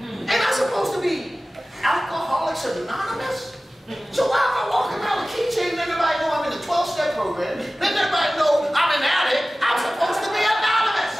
Ain't I supposed to be Alcoholics Anonymous? So why am I walking around with keychain and everybody know I'm in the 12-step program? Let everybody know I'm an addict. I'm supposed to be anonymous.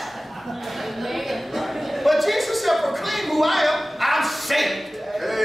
But Jesus said, proclaim who I am. I'm saved.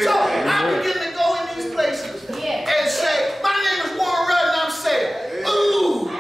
So I begin to go in these places and say, my name is Warren Rudd and I'm saved. Ooh.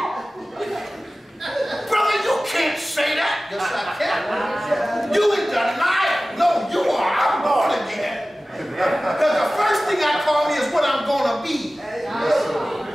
Brother, you can't say that. Yes, I can. You in denial. No, you are. I'm born again. Because the first thing I call me is what I'm going to be.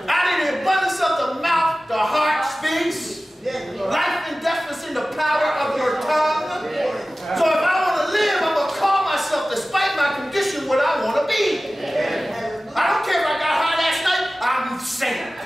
Out of the abundance of the mouth, the heart speaks. Life and death is in the power of your tongue. So if I want to live, I'm going to call myself, despite my condition, what I want to be. I don't care if I got high last night, I'm saved.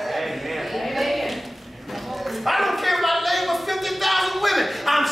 I don't care if I lay with 50,000 women, I'm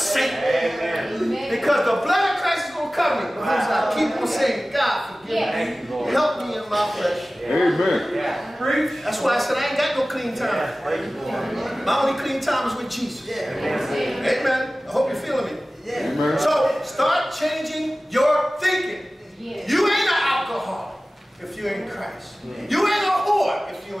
still a saint. Because the blood of Christ is going to cover me. Because I keep on saying, God, forgive me. Help me in my flesh. Amen. Preach. That's why I said I ain't got no clean time. My only clean time is with Jesus. Amen. I hope you're feeling me. Amen. So start changing your thinking. You ain't an alcoholic if you ain't Christ. You ain't a whore if you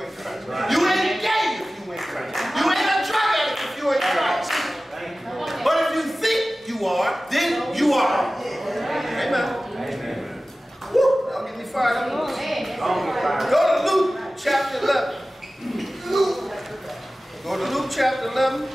ain't Christ. You ain't gay if you ain't Christ. You ain't a drug addict if you ain't Christ. But if you are, then you are. Amen. Woo, y'all get me fired up. Go to Luke chapter 11. Luke. Go to Luke chapter 11.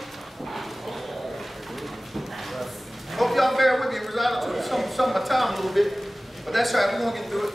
Hope y'all bear with me. Was out some, some of my time a little bit. But that's right. We're going to get through it.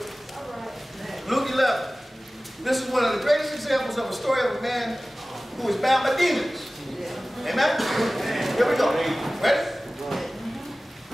Luke 11. This is one of the greatest examples of a story of a man who is bound by demons. Amen? Here we go. Ready?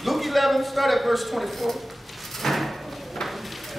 Luke 11, start at verse 24.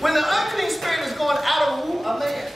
When the unclean spirit is going out of who? A man.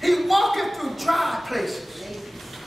He walketh through dry places,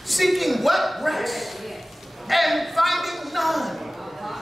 seeking what? Rest. And finding none.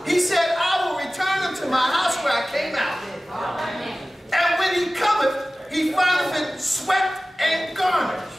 He said, I will return unto my house where I came out. And when he cometh, he findeth it swept and garnished.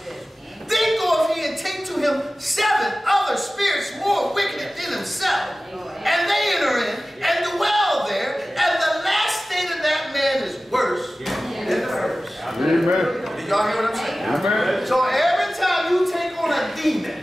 Then goeth he and take to him seven other spirits more wicked than himself. And they enter in and dwell there. And the last state of that man is worse than the first. Amen. Did y'all hear what I'm saying? Amen. So every time you take on a demon,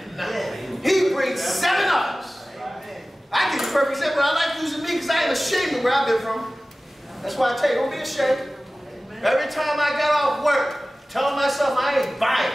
he brings seven others. I give you a perfect example. I like using me because I ain't ashamed of where I've been from. That's why I tell you, don't be ashamed. Every time I got off work, telling myself I ain't buying.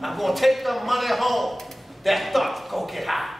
I'm going to take the money home. That thought, go get high.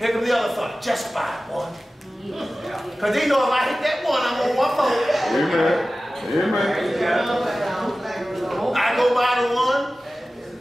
Here comes the other thought, just buy one. Because they know if I hit that one, I'm on one more. Amen. Amen. I go buy the one,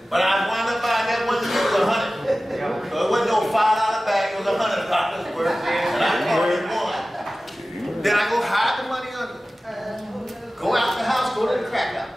but I wound up buying that one that was a hundred. So it wasn't no five dollar bag, it was a hundred dollars worth. And I called it one. Then I go hide the money under. Go out the house, go to the crack house.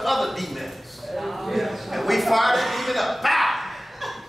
A other demons. And we fire that demon up. Bow!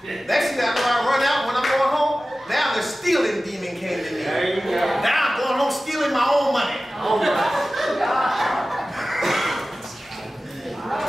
Next thing I know, I run out when I'm going home. Now the stealing demon came in me. Now I'm going home stealing my own money.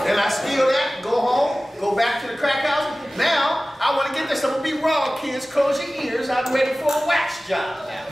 Then I steal that, go home, go back to the crack house. Now, I want to get this. I'm going to be raw, kids. Close your ears. I'm ready for a wax job now.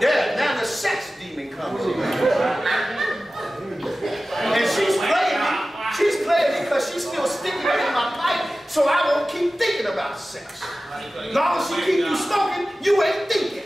Yeah, now the sex demon comes in. And she's playing me. She's playing me because she's still sticking it in my pipe, so I won't keep thinking about sex. As long as she keep you smoking, you ain't thinking.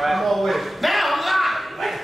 Now I'm lying.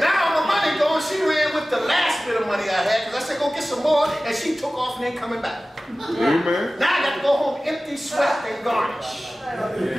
Now my money going, she ran with the last bit of money I had because I said go get some more and she took off and ain't coming back. Amen. Now I got to go home empty, swept, and garnished.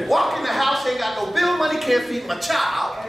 Walk in the house, ain't got no bill money, can't feed my child.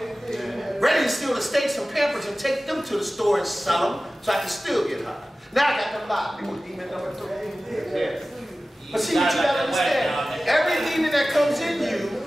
Ready to steal the steaks and pampers and take them to the store and sell them so I can still get high. Now I got to lie. You demon number three. But see what you got to understand. Every demon that comes in you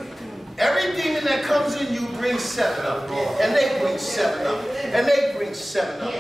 Every demon that comes in you brings seven up. And they bring seven up. And they bring seven up.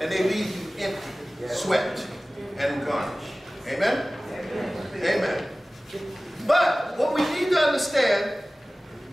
And they leave you empty, swept, and garnished. Amen? Amen. But what we need to understand,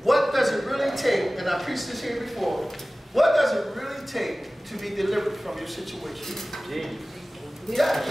what does it really take, and I preached this here before, what does it really take to be delivered from your situation? Yeah.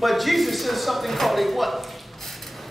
But Jesus says something called a what?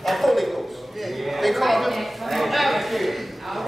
A Holy Ghost. They call him advocate.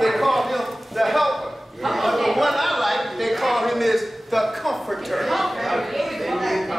They call him the helper. But the one I like, they call him is the comforter.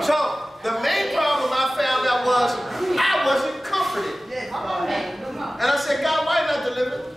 So the main problem I found out was I wasn't comforted. And I said, God, why not deliver?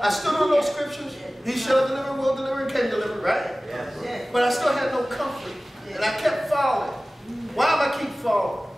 I stood on those scriptures. He shall deliver, will deliver, and can deliver, right? But I still had no comfort. And I kept falling. Why am I keep falling?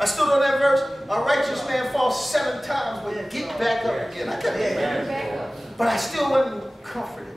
I stood on that verse, a righteous man falls seven times, but get back up again. I kept getting back up. But I still wasn't comforted.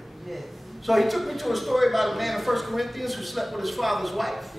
So he took me to a story about a man in 1 Corinthians who slept with his father's wife,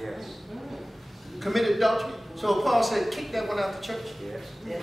committed adultery. So Paul said, kick that one out the church.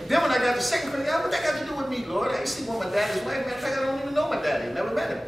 Then when I got to 2 Corinthians, what that got to do with me, Lord? I ain't see one of my daddy's wife. Matter of fact, I don't even know my daddy. Never met him.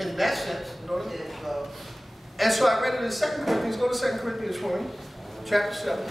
In that sense, you know what I mean? And so I read it in 2 Corinthians. Go to 2 Corinthians for me, chapter 7.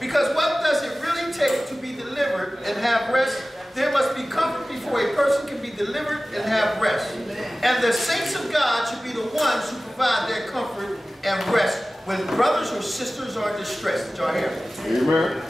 Because what does it really take to be delivered and have rest? There must be comfort before a person can be delivered and have rest. And the saints of God should be the ones who provide their comfort and rest when brothers or sisters are distressed. Did y'all hear me? Amen.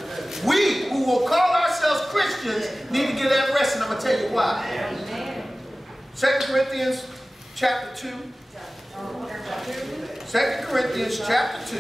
We who will call ourselves Christians need to get that rest, and I'm going to tell you why. 2 Corinthians chapter 2. 2 Corinthians chapter 2,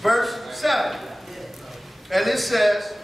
verse 7. And it says,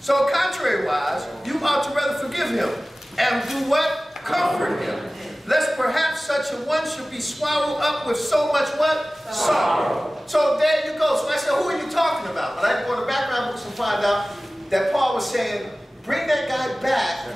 So contrariwise, you ought to rather forgive him and do what? Comfort him. Lest perhaps such a one should be swallowed up with so much what? Sorrow. So there you go. So I said, who are you talking about? But I had to go to the background books and find out that Paul was saying, bring that guy back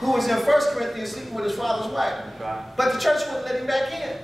who was in 1 Corinthians sleeping with his father's wife. But the church wouldn't let him back in.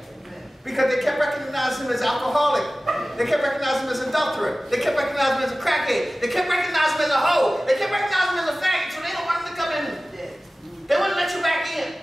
Because they kept recognizing him as alcoholic. They kept recognizing him as adulterer. They kept recognizing him as a crackhead. They kept recognizing him as a hoe. They kept recognizing him as a faggot, so they don't want him to come in. They wouldn't let you back in.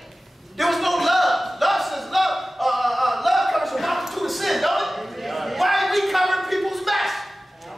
There was no love. Love says love. Uh, uh, love covers a multitude of sin, don't it? Why are we covering people's mess?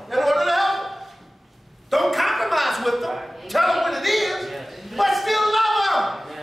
In order to help them. Don't compromise with them. Tell them what it is, but still love them.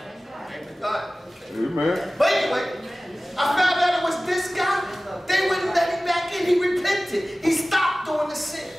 Amen. God. Amen. But anyway, I found out it was this guy. They wouldn't let him back in. He repented. He stopped doing the sin.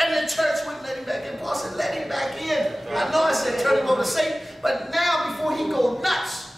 And the church wouldn't let him back in. Paul said, let him back in. I know I said turn him over to Satan, but now before he go nuts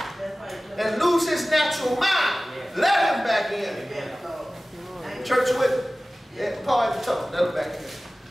and lose his natural mind, let him back in. Church with him. Yeah, Paul had to tell him, let him back in.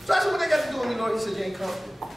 So that's what they got to do with me, Lord. He said, you ain't comfortable.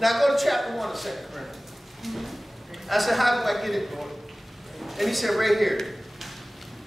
Now go to chapter 1 of 2 Corinthians. I said, how do I get it, Lord? And he said, right here.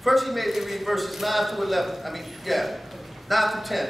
First he made me read verses 9 through 11. I mean, yeah, 9 through 10.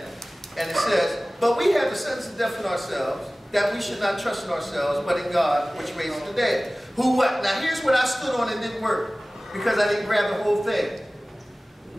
And it says, But we have the sentence of death in ourselves, that we should not trust in ourselves, but in God, which raises the dead. Who what? Now here's what I stood on and didn't work, because I didn't grab the whole thing.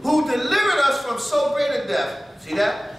Who delivered us from so great a death. See that?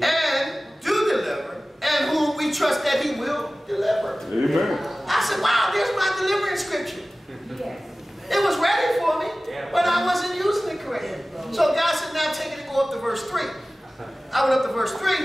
And do deliver, and whom we trust that he will deliver. Amen. I said, wow, there's my deliverance scripture. Yes. It was ready for me, but I wasn't using it correctly. So God said, now take it and go up to verse 3. I went up to verse 3,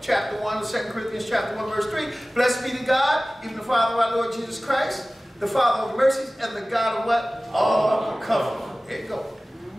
chapter 1 of 2 Corinthians chapter 1, verse 3. Blessed be to God, even the Father of our Lord Jesus Christ, the Father of mercies, and the God of what? All comfort. Here you go.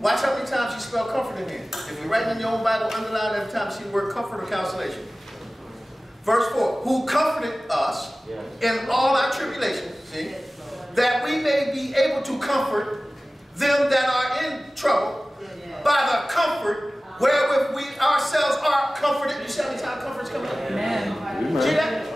Watch how many times you spell comfort in here. If you're writing in your own Bible, underline every time you see the word comfort or consolation. Verse 4, who comforted us in all our tribulations, see, that we may be able to comfort them that are in trouble by the comfort wherewith we ourselves are comforted. You see how many times comfort's coming up? Amen. See that?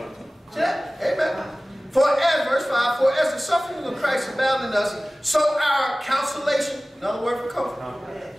See that? Amen. For as, verse 5, for as the suffering of Christ abound in us, so our consolation, another word for comfort,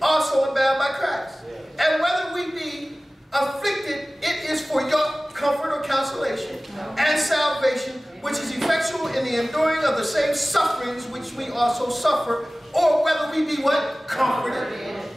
also abound by Christ. And whether we be afflicted, it is for your comfort or consolation and salvation, which is effectual in the enduring of the same sufferings which we also suffer, or whether we be what? Comforted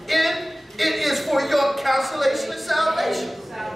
in, it is for your consolation and salvation.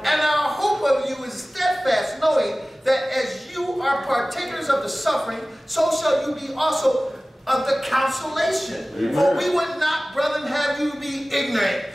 And our hope of you is steadfast, knowing that as you are partakers of the suffering, so shall you be also of the consolation. Amen. For we would not, brethren, have you be ignorant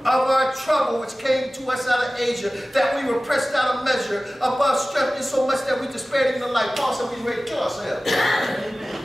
of our trouble which came to us out of Asia, that we were pressed out of measure, above strength, in so much that we despaired in the life. Paul said we were ready to kill ourselves.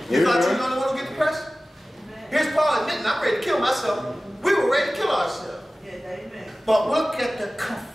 You thought you were the only one who get depressed? Here's Paul admitting, I'm ready to kill myself. We were ready to kill ourselves. But look at the comfort.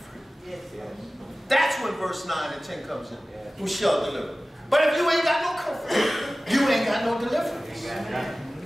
That's when verse 9 and 10 comes in. Who shall deliver? But if you ain't got no comfort, you ain't got no deliverance.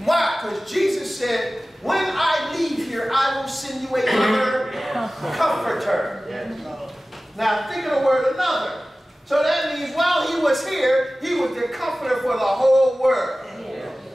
Why? Because Jesus said, when I leave here, I will send you another comforter. Now think of the word another. So that means while he was here, he was the comforter for the whole world.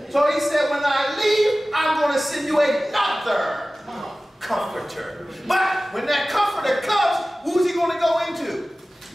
So he said, when I leave, I'm going to send you another comforter. But when that comforter comes, who's he going to go into?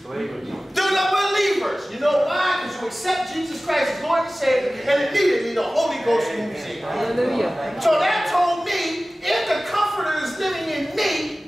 Believers. To the believers. You know why? Because you accept Jesus Christ as Lord and Savior, and immediately the Holy Ghost moves in. Hallelujah. So that told me, if the comforter is living in me,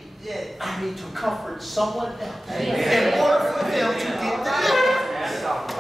I need to comfort someone else in order for them to get delivered.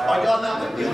Are y'all not with me?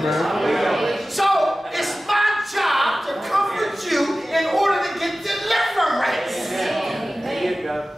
So it's my job to comfort you in order to get deliverance.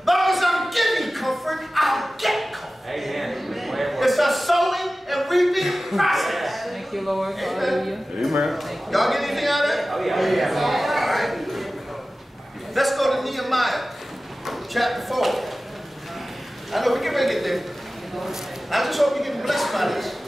Long as I'm giving comfort, I'll get comfort. Amen. It's a sowing and reaping process. Thank you, Lord. Hallelujah. Y'all get anything out of that? Oh, yeah. Oh, All right. Let's go to Nehemiah chapter 4. I know we can make it there. I just hope you get blessed by this.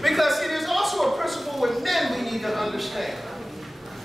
Because see, there's also a principle with men we need to understand.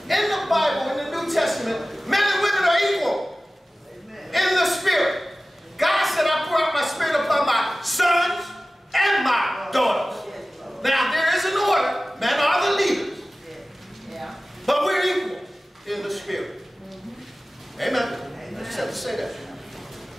In the Bible, in the New Testament, men and women are equal in the spirit. God said, I pour out my spirit upon my sons and my daughters. Now, there is an order. Men are the leaders. But we're equal in the spirit. Amen. I just have to say that.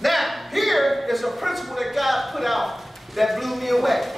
Now, here is a principle that God put out that blew me away.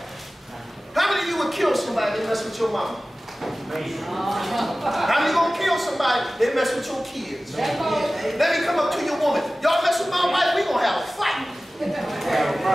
How many of you would kill somebody that mess with your mama? How many gonna kill somebody that mess with your kids? Let me come up to your woman. Y'all mess with my wife, we gonna have a fight.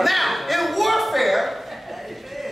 Now, in warfare,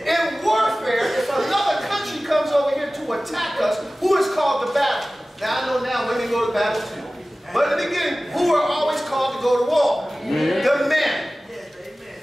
in warfare, if another country comes over here to attack us, who is called the battle? Now I know now women go to battle too. But in the beginning, who are always called to go to war? The men.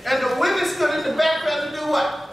And the women stood in the background to do what?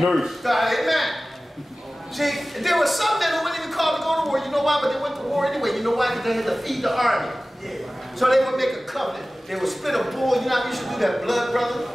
Nurse. Amen. See, there were some men who weren't even called to go to war. You know why? But they went to war anyway. You know why? Because they had to feed the army. So they would make a covenant. They would split a bull. You know how used to do that, blood brother?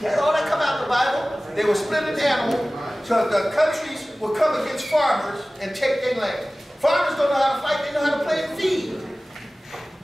That's all that come out of the Bible. They would split an animal so the countries would come against farmers and take their land. Farmers don't know how to fight. They know how to play and feed.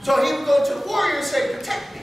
So he would go to the warrior and say, protect me.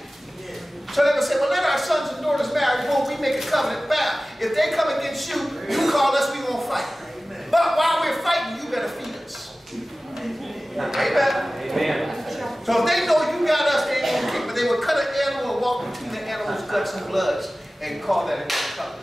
So they would say, well, let our sons and daughters marry. Boom, we make a covenant vow. If they come against you, you call us, we won't fight. But while we're fighting, you better feed us. Amen. Amen. So if they know you got us, they ain't gonna. But they would cut an animal and walk between the animal's guts and bloods and call that a covenant.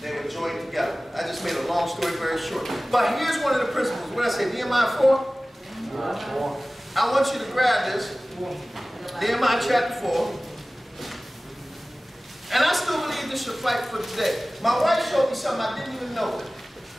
They would join together. I just made a long story very short. But here's one of the principles. What I say, Nehemiah 4? I want you to grab this. Nehemiah chapter 4. And I still believe this should fight for today. My wife showed me something I didn't even know.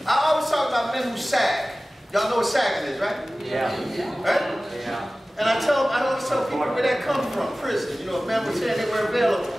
I always talk about men who sag. Y'all know what sagging is, right? Yeah. Right? Yeah. And I tell I always tell people where that comes from, prison. You know, if men were saying they were available.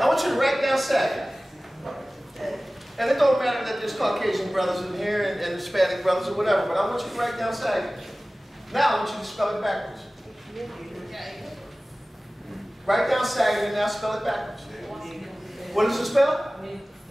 I want you to write down sagging. And it don't matter that there's Caucasian brothers in here and, and Hispanic brothers or whatever, but I want you to write down sagging. Now I want you to spell it backwards. Write down sagging and now spell it backwards. What does it spell?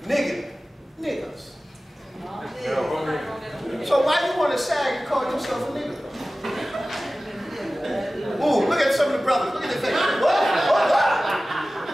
Nigga. Niggas. So why you want to sag and call yourself a nigga? Ooh, look at some of the brothers. Look at their face. What? What?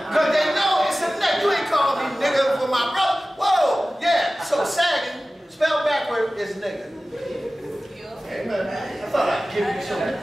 Because they know it's a nigga. You ain't calling me nigga for my brother. Whoa, yeah. So sagging, spelled backward, is nigga. Amen. I thought I'd give you something.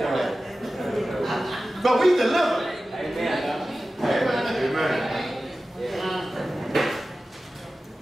But we deliver. Amen. Amen.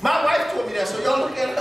My wife told me that, so y'all look at her.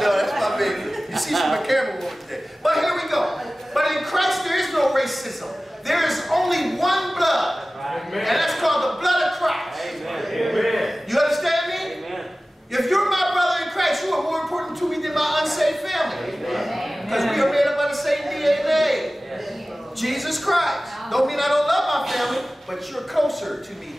no, that's my baby. You see, she's my camera woman today. But here we go. But in Christ, there is no racism. There is only one blood. And that's called the blood of Christ. Amen. You understand me? Amen. If you're my brother in Christ, you are more important to me than my unsaved family. Because we are made up of the same DNA. Jesus Christ. Don't mean I don't love my family, but you're closer to me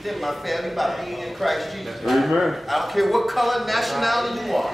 than my family by being in Christ Jesus. Amen. I don't care what color, nationality you are.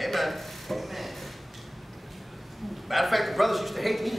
Amen. Matter of fact, the brothers used to hate me.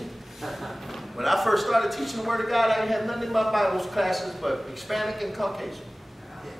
When I first started teaching the Word of God, I didn't have nothing in my Bible classes but Hispanic and Caucasian.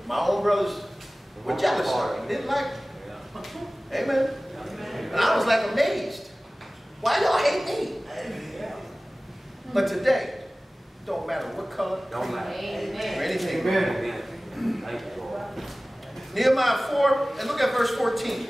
My own brothers were jealous of me, didn't like me. Amen. And I was like amazed. Why y'all hate me? But today, don't matter what color Don't matter. or Amen. anything. Amen. Thank you, Lord. Nehemiah 4, and look at verse 14.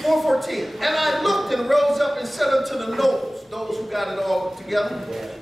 414. And I looked and rose up and said unto the nobles, those who got it all together,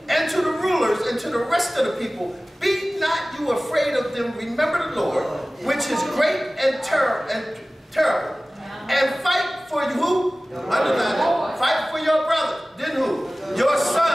and to the rulers and to the rest of the people, Be not you afraid of them, remember the Lord, which is great and, ter- and terrible. And fight for you who? Underline that. Fight for your brother. Then who? Your son.